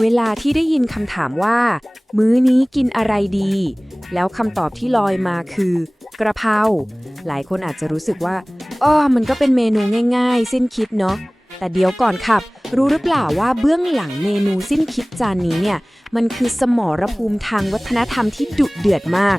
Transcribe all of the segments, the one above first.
เวลาที่ได้ยินคำถามว่า มื้อนี้กินอะไรดี แล้วคำตอบที่ลอยมาคือกระเพราหลายคนอาจจะรู้สึกว่าอ้อมันก็เป็นเมนูง่าย ๆ สิ้นคิดเนาะแต่เดี๋ยวก่อนครับ รู้หรือเปล่าว่าเบื้องหลังเมนูสิ้นคิดจานนี้เนี่ย มันคือสมรภูมิทางวัฒนธรรมที่ดุเดือดมาก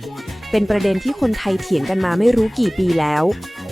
เป็นประเด็นที่คนไทยเถียงกันมาไม่รู้กี่ปีแล้ว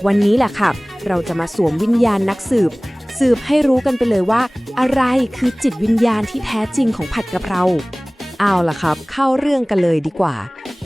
วันนี้แหละครับ เราจะมาสวมวิญญาณนักสืบ สืบให้รู้กันไปเลยว่า อะไรคือจิตวิญญาณที่แท้จริงของผัดกะเพราเอาล่ะครับ เข้าเรื่องกันเลยดีกว่า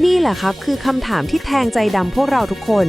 นี่แหละครับคือคำถามที่แทงใจดำพวกเราทุกคน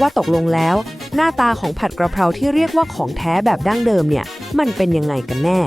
ว่าตกลงแล้ว หน้าตาของผัดกระเพราที่เรียกว่าของแท้แบบดั้งเดิมเนี่ย มันเป็นยังไงกันแน่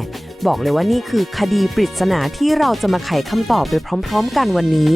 บอกเลยว่านี่คือคดีปริศนาที่เราจะมาไขคำตอบไปพร้อม ๆ กันวันนี้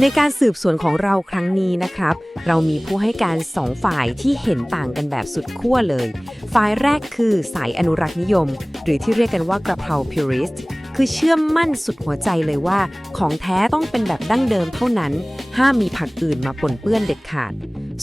ในการสืบสวนของเราครั้งนี้นะครับ เรามีผู้ให้การสองฝ่ายที่เห็นต่างกันแบบสุดขั้วเลย ฝ่ายแรกคือสายอนุรักษ์นิยม หรือที่เรียกกันว่ากระเพราพิวริสต์คือเชื่อมมั่นสุดหัวใจเลยว่า ของแท้ต้องเป็นแบบดั้งเดิมเท่านั้น ห้ามมีผักอื่นมาปนเปื้อนเด็ดขาด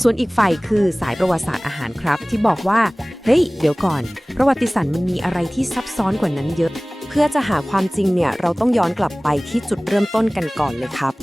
ส่วนอีกฝ่ายคือสายประวัติศาสตร์อาหารครับ ที่บอกว่า เฮ้ย เดี๋ยวก่อน ประวัติศาสตร์มันมีอะไรที่ซับซ้อนกว่านั้นเยอะ เพื่อจะหาความจริงเนี่ย เราต้องย้อนกลับไปที่จุดเริ่มต้นกันก่อนเลยครับ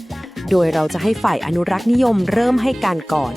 โดยเราจะให้ฝ่ายอนุรักษ์นิยมเริ่มให้การก่อน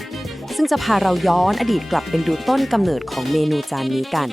ซึ่งจะพาเราย้อนอดีตกลับเป็นดูต้นกำเนิดของเมนูจานนี้กัน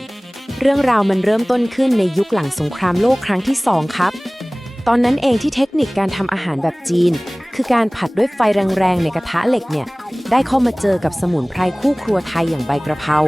เรื่องราวมันเริ่มต้นขึ้นในยุคหลังสงครามโลกครั้งที่ 2 ครับ ตอนนั้นเองที่เทคนิคการทำอาหารแบบจีน คือการผัดด้วยไฟแรงๆในกระทะเหล็กเนี่ยได้เข้ามาเจอกับสมุนไพรคู่ครัวไทยอย่างใบกระเพรา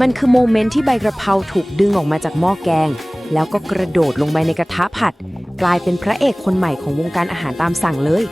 มันคือโมเมนต์ที่ใบกระเพราถูกดึงออกมาจากหม้อแกง แล้วก็กระโดดลงไปในกระทะผัด กลายเป็นพระเอกคนใหม่ของวงการอาหารตามสั่งเลย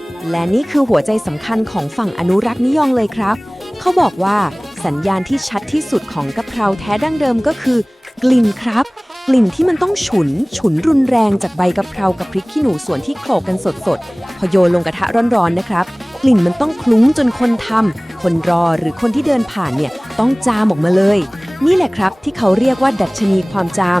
และนี่คือหัวใจสำคัญของฝั่งอนุรักษ์นิยมเลยครับ เขาบอกว่าสัญญาณที่ชัดที่สุดของกะเพราแท้ดั้งเดิมก็คือ กลิ่นครับ กลิ่นที่มันต้องฉุน ฉุนรุนแรงจากใบกะเพรากับพริกขี้หนูส่วนที่โขลกกันสดๆ พอโยนลงกระทะร้อนๆนะครับ กลิ่นมันต้องคลุ้งจนคนทำคนรอหรือคนที่เดินผ่านเนี่ยต้องจามออกมาเลย นี่แหละครับที่เขาเรียกว่าดัชนีความจาม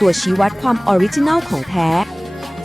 ตัวชี้วัดความออริจินัลของแท้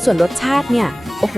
ส่วนรสชาติเนี่ย โอ้โห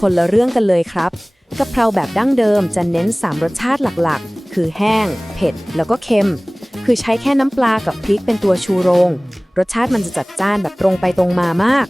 คนละเรื่องกันเลยครับกะเพราแบบดั้งเดิมจะเน้น 3 รสชาติหลักๆ คือแห้ง เผ็ด แล้วก็เค็ม คือใช้แค่น้ำปลากับพริกเป็นตัวชูโรง รสชาติมันจะจัดจ้านแบบตรงไปตรงมามาก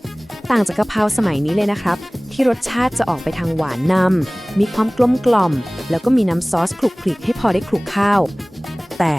ต่างจากกะเพราสมัยนี้เลยนะครับ ที่รสชาติจะออกไปทางหวานนำมีความกลมกล่อม แล้วก็มีน้ำซอสคลุกคลิกให้พอได้คลุกข้าว แต่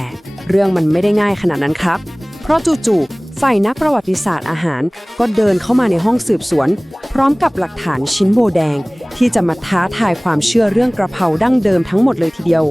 เรื่องมันไม่ได้ง่ายขนาดนั้นครับ เพราะจู่ๆ ฝ่ายนักประวัติศาสตร์อาหารก็เดินเข้ามาในห้องสืบสวน พร้อมกับหลักฐานชิ้นโบแดง ที่จะมาท้าทายความเชื่อเรื่องกระเพราดั้งเดิมทั้งหมดเลยทีเดียว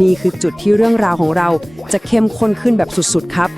นี่คือจุดที่เรื่องราวของเราจะเข้มข้นขึ้นแบบสุดๆครับ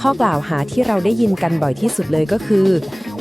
ข้อกล่าวหาที่เราได้ยินกันบ่อยที่สุดเลยก็คือ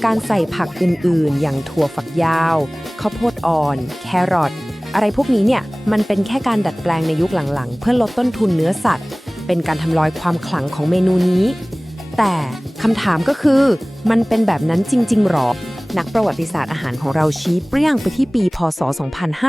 การใส่ผักอื่นๆ อย่างถั่วฝักยาวข้าวโพดอ่อน แครอทอะไรพวกนี้เนี่ยมันเป็นแค่การดัดแปลงในยุคหลังๆ เพื่อลดต้นทุนเนื้อสัตว์ เป็นการทำลายความขลังของเมนูนี้ แต่คำถามก็คือ มันเป็นแบบนั้นจริง ๆ หรอ นักประวัติศาสตร์อาหารของเราชี้เปรี้ยงไปที่ปี พศ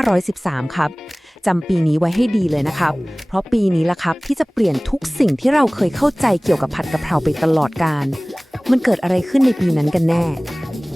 2513 ครับจำปีนี้ไว้ให้ดีเลยนะครับ เพราะปีนี้ละครับที่จะเปลี่ยนทุกสิ่งที่เราเคยเข้าใจเกี่ยวกับผัดกะเพราไปตลอดกาลมันเกิดอะไรขึ้นในปีนั้นกันแน่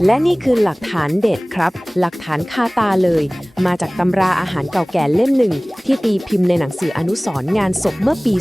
และนี่คือหลักฐานเด็ดครับ หลักฐานคาตาเลย มาจากตำราอาหารเก่าแก่เล่มหนึ่ง ที่ตีพิมพ์ในหนังสืออนุสรณ์งานศพเมื่อปี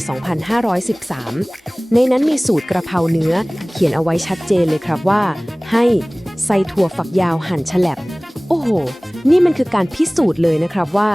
2513 ในนั้นมีสูตรกระเพราเนื้อ เขียนเอาไว้ชัดเจนเลยครับว่า ให้ใส่ถั่วฝักยาวหั่นฉลับ โอ้โห นี่มันคือการพิสูจน์เลยนะครับว่า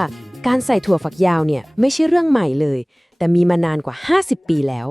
การใส่ถั่วฝักยาวเนี่ยไม่ใช่เรื่องใหม่เลย แต่มีมานานกว่า 50 ปีแล้ว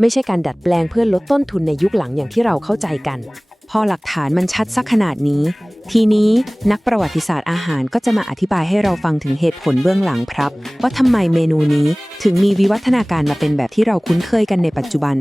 ไม่ใช่การดัดแปลงเพื่อลดต้นทุนในยุคหลังอย่างที่เราเข้าใจกัน อหลักฐานมันชัดสักขนาดนี้ ทีนี้นักประวัติศาสตร์อาหารก็จะมาอธิบายให้เราฟังถึงเหตุผลเบื้องหลังครับ ว่าทำไมเมนูนี้ถึงมีวิวัฒนาการมาเป็นแบบที่เราคุ้นเคยกันในปัจจุบัน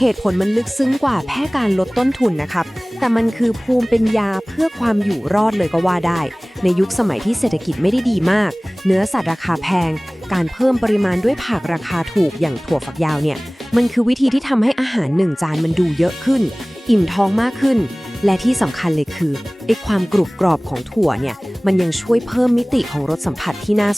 เหตุผลมันลึกซึ้งกว่าแค่การลดต้นทุนนะครับ แต่มันคือภูมิเป็นยาเพื่อความอยู่รอดเลยก็ว่าได้ ในยุคสมัยที่เศรษฐกิจไม่ได้ดีมาก เนื้อสัตว์ราคาแพง การเพิ่มปริมาณด้วยผักราคาถูกอย่างถั่วฝักยาวเนี่ย มันคือวิธีที่ทำให้อาหารหนึ่งจานมันดูเยอะขึ้น อิ่มท้องมากขึ้น และที่สำคัญเลยคือไอ้ความกรุบกรอบของถั่วเนี่ยมันยังช่วยเพิ่มมิติของรสสัมผัสที่น่า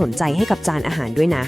สนใจให้กับจานอาหารด้วยนะ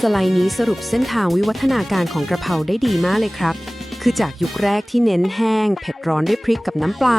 สไลด์นี้สรุปเส้นทางวิวัฒนาการของกระเพราได้ดีมากเลยครับ คือจากยุคแรกที่เน้นแห้ง เผ็ดร้อนด้วยพริกกับน้ำปลา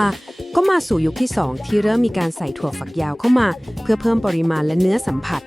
ก็มาสู่ยุคที่ 2 ที่เริ่มมีการใส่ถั่วฝักยาวเข้ามา เพื่อเพิ่มปริมาณและเนื้อสัมผัส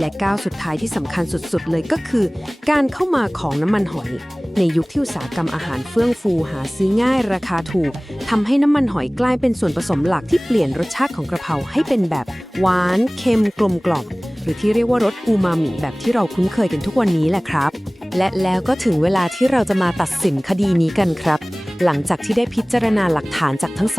และก้าวสุดท้ายที่สำคัญสุดๆ เลยก็คือ การเข้ามาของน้ำมันหอย ในยุคที่อุตสาหกรรมอาหารเฟื่องฟูหาซื้อง่ายราคาถูกทำให้น้ำมันหอยกลายเป็นส่วนผสมหลักที่เปลี่ยนรสชาติของกระเพราให้เป็นแบบหวานเค็มกลมกล่อมหรือที่เรียกว่ารสอูมามิแบบที่เราคุ้นเคยกันทุกวันนี้แหละครับ และแล้วก็ถึงเวลาที่เราจะมาตัดสินคดีนี้กันครับ หลังจากที่ได้พิจารณาหลักฐานจากทั้งส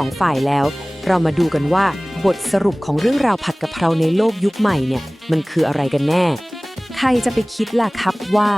องฝ่ายแล้ว เรามาดูกันว่า บทสรุปของเรื่องราวผัดกะเพราในโลกยุคใหม่เนี่ย มันคืออะไรกันแน่ ใครจะไปคิดล่ะครับว่า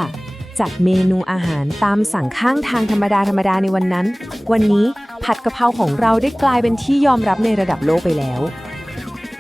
จากเมนูอาหารตามสั่งข้างทางธรรมดาธรรมดาในวันนั้น วันนี้ผัดกะเพราของเราได้กลายเป็นที่ยอมรับในระดับโลกไปแล้ว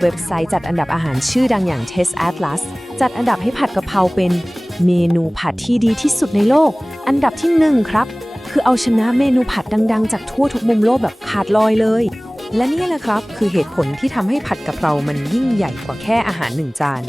เว็บไซต์จัดอันดับอาหารชื่อดังอย่าง Taste Atlas จัดอันดับให้ผัดกะเพราเป็นเมนูผัดที่ดีที่สุดในโลก อันดับที่หนึ่งครับ คือเอาชนะเมนูผัดดัง ๆ จากทั่วทุกมุมโลกแบบขาดลอยเลย และนี่แหละครับ คือเหตุผลที่ทำให้ผัดกะเพรามันยิ่งใหญ่กว่าแค่อาหารหนึ่งจาน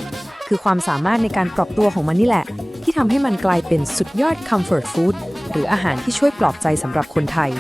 คือความสามารถในการปรับตัวของมันนี่แหละ ที่ทำให้มันกลายเป็นสุดยอด comfort food หรืออาหารที่ช่วยปลอบใจสำหรับคนไทย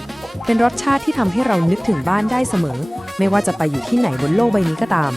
เป็นรสชาติที่ทำให้เรานึกถึงบ้านได้เสมอ ไม่ว่าจะไปอยู่ที่ไหนบนโลกใบนี้ก็ตาม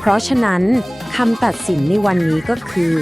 เพราะฉะนั้นคำตัดสินในวันนี้ก็คือ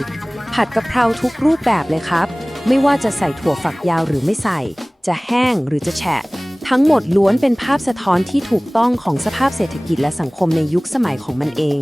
ผัดกะเพราทุกรูปแบบเลยครับ ไม่ว่าจะใส่ถั่วฝักยาวหรือไม่ใส่ จะแห้งหรือจะแฉะ ทั้งหมดล้วนเป็นภาพสะท้อนที่ถูกต้องของสภาพเศรษฐกิจและสังคมในยุคสมัยของมันเอง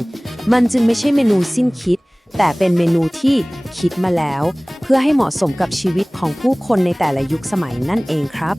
มันจึงไม่ใช่เมนูสิ้นคิด แต่เป็นเมนูที่คิดมาแล้ว เพื่อให้เหมาะสมกับชีวิตของผู้คนในแต่ละยุคสมัยนั่นเองครับ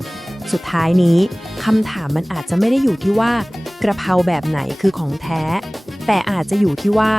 สุดท้ายนี้คำถามมันอาจจะไม่ได้อยู่ที่ว่า กระเพราแบบไหนคือของแท้ แต่อาจจะอยู่ที่ว่า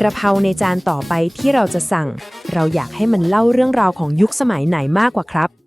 กระเพราในจานต่อไปที่เราจะสั่ง เราอยากให้มันเล่าเรื่องราวของยุคสมัยไหนมากกว่าครับ